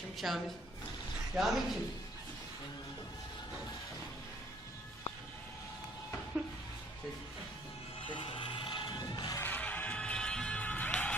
Kamil. Kamil kim?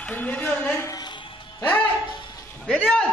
Sen ne diyorsun lan? He? Ne diyorsun?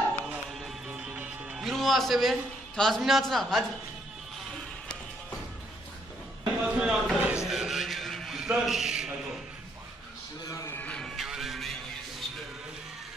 Yürü muhasebe. Tazminatına hadi.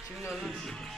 Şimdi onu.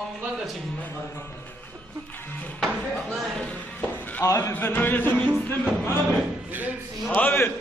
Ambulan da lan. Abi ben öyle demek istemiyorum abi. Abi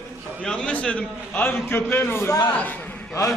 yanlış dedim. Abi köpeğin olur abi. Abi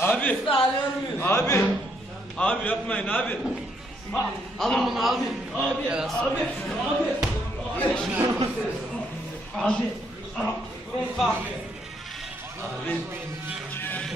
abi abi abi yapmayın abi. Alın bunu. Abi Gel aslan. abi abi abi abi Durun kahve.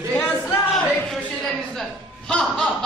Beyazlar. Ve köşelerinizde. Ha ha ha ha ha